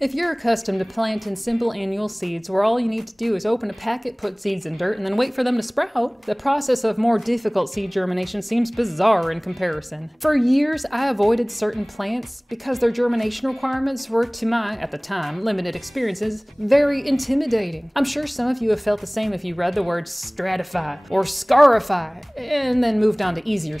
If you're accustomed to planting simple annual seeds where all you need to do is open a packet, put seeds in dirt, and then wait for them to sprout, the process of more difficult seed germination seems bizarre in comparison. For years, I avoided certain plants because their germination requirements were, to my, at the time, limited experiences, very intimidating. I'm sure some of you have felt the same if you read the words stratify or scarify and then moved on to easier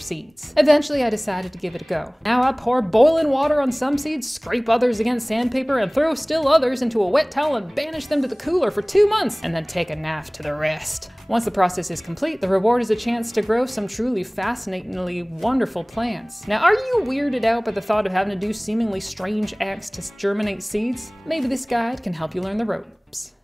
seeds. Eventually, I decided to give it a go. Now I pour boiling water on some seeds, scrape others against sandpaper, and throw throw still others into a wet towel and banish them to the cooler for two months, and then take a knife to the rest. Once the process is complete, the reward is a chance to grow some truly fascinatingly wonderful plants. Now, are you weirded out by the thought of having to do seemingly strange acts to germinate seeds? Maybe this guide can help you learn the ropes.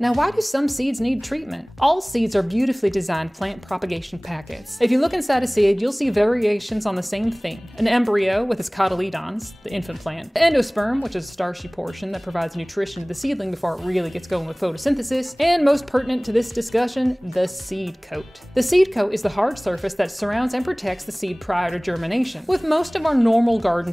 Now, why do some seeds need treatment? All seeds are beautifully designed plant propagation packets. If you look inside a seed, you'll see variations on the same theme. An embryo with its cotyledons, the infant plant, the endosperm, which is a starchy portion that provides nutrition to the seedling before it really gets going with photosynthesis, and most pertinent to this discussion, the seed coat. The seed coat is the hard surface that surrounds and protects the seed prior to germination. With most of our normal garden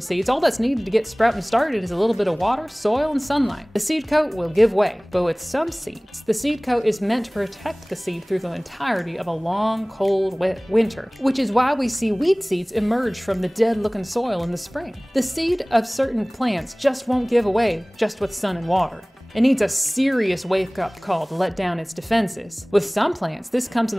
seeds, all that's needed to get sprouting started is a little bit of water, soil, and sunlight. The seed coat will give way, but with some seeds, seeds. The seed coat is meant to protect the seed through the entirety of a long, cold, wet winter, which is why we see weed seeds emerge from the dead looking soil in the spring. The seed of certain plants just won't give away just with sun and water. It needs a serious wake up call to let down its defenses. With some plants, this comes in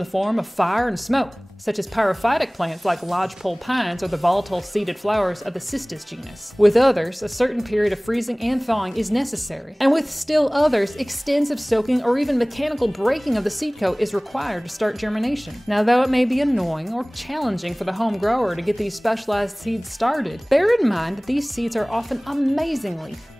the form of fire and smoke such as pyrophytic plants like lodgepole pines or the volatile seeded flowers of the cistus genus. With others, a certain period of freezing and thawing is necessary. And with still others, extensive soaking or even mechanical breaking of the seed coat is required to start germination. Now, though it may be annoying or challenging for the home grower to get these specialized seeds started, bear in mind that these seeds are often amazingly,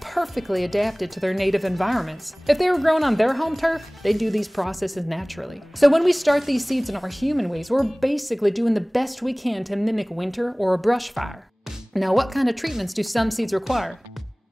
perfectly adapted to their native environments. If they were grown on their home turf, they do these processes naturally. So when we start these seeds in our human ways, we're basically doing the best we can to mimic winter or a brush fire. Now, what kind of treatments do some seeds require?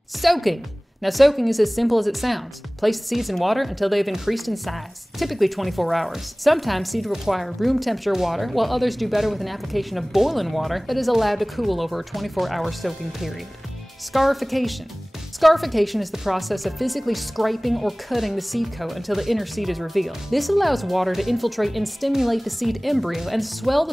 Soaking. Now, soaking is as simple as it sounds. Place the seeds in water until they've increased in size, typically 24 hours. Sometimes seeds require room temperature water, while others do better with an application of boiling water that is allowed to cool over a 24 hour soaking period. Scarification. Scarification is the process of physically scraping or cutting the seed coat until the inner seed is revealed. This allows water to infiltrate and stimulate the seed embryo and swell the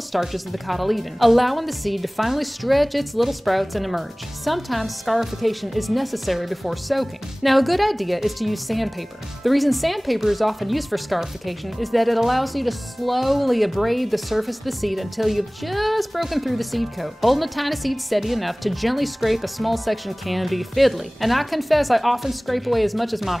starches of the cotyledon, allowing the seed to finally stretch its little sprouts and emerge. Sometimes scarification is necessary before soaking. Now, a good idea is to use sandpaper. The reason sandpaper is often used for scarification is that it allows you to slowly abrade the surface of the seed until you've just broken through the seed coat. Holding a tiny seed steady enough to gently scrape a small section can be fiddly, and I confess I often scrape away as much as my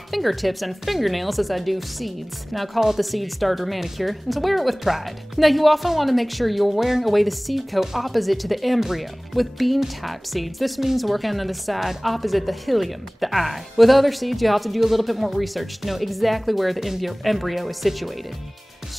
fingertips and fingernails as I do seeds. Now call it the seed starter manicure, and so wear it with pride. Now you often want to make sure you're wearing away the seed coat opposite to the embryo. With bean type seeds, this means working on the side opposite the hilum, the eye. With other seeds, you have to do a little bit more research to know exactly where the embryo is situated.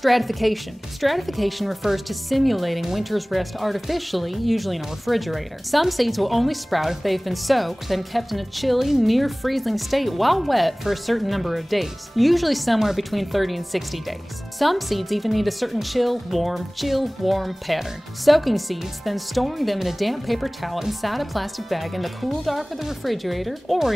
Stratification. Stratification refers to simulating winter's rest artificially, usually in a refrigerator. Some seeds will only sprout if they've been soaked, then kept in a chilly, near freezing state while wet for a certain number of days, usually somewhere between 30 and 60 days. Some seeds even need a certain chill, warm, chill, warm pattern. Soaking seeds, then storing them in a damp paper towel inside a plastic bag in the cool dark of the refrigerator or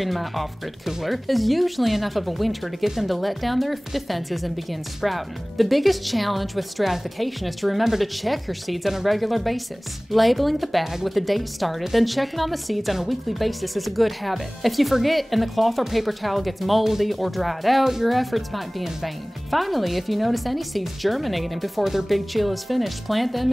in my off-grid cooler, is usually enough of a winter to get them to let down their defenses and begin sprouting. The biggest challenge with stratification is to remember to check your seeds on a regular basis. Labeling the bag with the date started, then checking on the seeds on a weekly basis is a good habit. If you forget and the cloth or paper towel gets moldy or dried out, your efforts might be in vain. Finally, if you notice any seeds germinating before their big chill is finished, plant them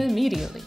immediately.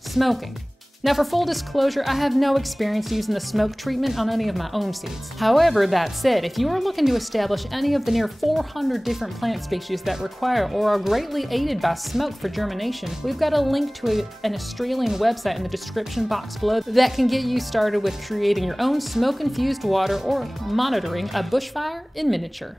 Smoking. Now for full disclosure, I have no experience using the smoke treatment on any of my own seeds. However, that said, if you are looking to establish any of the near 400 different plant species that require or are greatly aided by smoke for germination, we've got a link to a, an Australian website in the description box below that can get you started with creating your own smoke-infused water or monitoring a bushfire in miniature.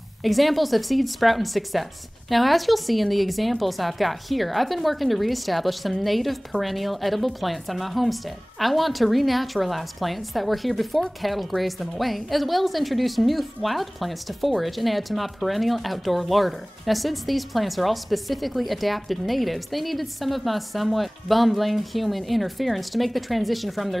Examples of seed sprouting success. Now, as you'll see in the examples I've got here, I've been working to reestablish some native perennial edible plants on my homestead. I want to renaturalize plants that were here before cattle grazed them away, as well as introduce new wild plants to forage and add to my perennial outdoor larder. Now since these plants are all specifically adapted natives, they needed some of my somewhat bumbling human interference to make the transition from their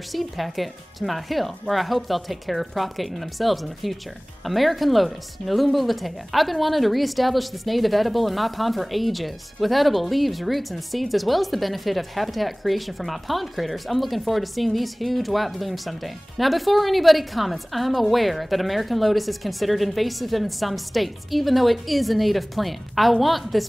seed packet to my hill, where I hope they'll take care of propagating themselves in the future. American Lotus, Nelumbo lutea. I've been wanting to reestablish this native edible in my pond for ages. With edible leaves, roots, and seeds, as well as the benefit of habitat creation for my pond critters, I'm looking forward to to seeing these huge white blooms someday. Now before anybody comments, I'm aware that American lotus is considered invasive in some states, even though it is a native plant. I want this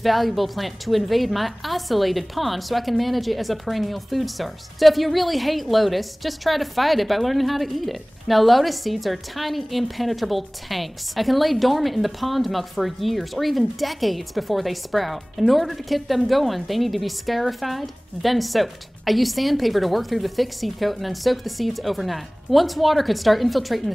valuable plant to invade my isolated pond so I can manage it as a perennial food source. So if you really hate lotus, just try to fight it by learning how to eat it. Now lotus seeds are tiny impenetrable tanks I can lay dormant in the pond muck for years or even decades before they sprout. In order to get them going, they need to be scarified, then soaked. I used sandpaper to work through the thick seed coat and then soak the seeds overnight. Once water could start infiltrating the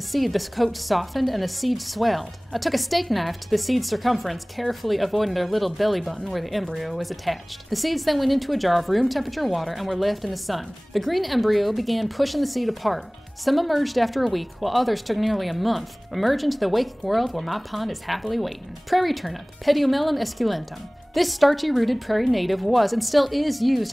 seed, the coat softened and the seed swelled. I took a steak knife to the seed's circumference, carefully avoiding their little belly button where the embryo was attached. The seeds then went into a jar of room temperature water and were left in the sun. The green embryo began pushing the seed apart. Some emerged after a week, while others took nearly a month, emerge into the waking world where my pond is happily waiting. Prairie turnip, Pediomelum esculentum. This starchy rooted prairie native was and still is used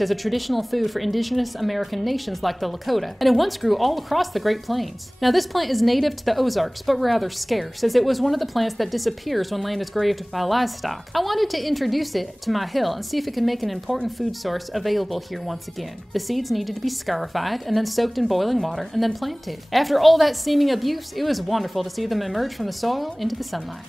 as a traditional food for indigenous American nations like the Lakota, and it once grew all across the Great Plains. Now this plant is native to the Ozarks, but rather scarce, as it was one of the plants that disappears when land is grazed by livestock. I wanted to introduce it to my hill and see if it could make an important food source available here once again. The seeds needed to be scarified and then soaked in boiling water and then planted. After all that seeming abuse, it was wonderful to see them emerge from the soil into the sunlight.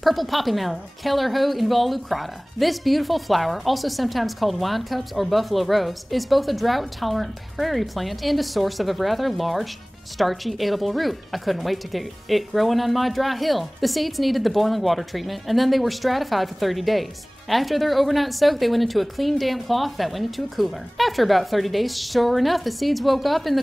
Purple Poppy Mallow, Callirhoe involucrata. This beautiful flower, also sometimes called wine cups or buffalo rose, is both a drought-tolerant prairie plant and a source of a rather large, starchy, edible root. I couldn't wait to get it growing on my dry hill. The seeds needed the boiling water treatment, and then they were stratified for 30 days. After their overnight soak, they went into a clean damp cloth that went into a cooler. After about 30 days, sure enough, the seeds woke up in the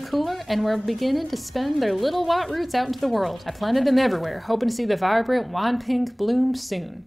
cooler and were beginning to spin their little white roots out into the world. I planted them everywhere, hoping to see the vibrant wine pink bloom soon.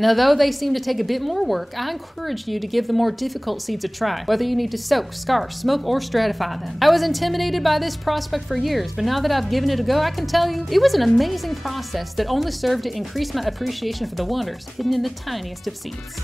Now though they seem to take a bit more work, I encourage you to give the more difficult seeds a try, whether you need to soak, scar, smoke, or stratify them. I was intimidated by this prospect for years, but now that I've given it a go, I can tell you, it was an amazing process that only served to increase my appreciation for the wonders hidden in the tiniest of seeds.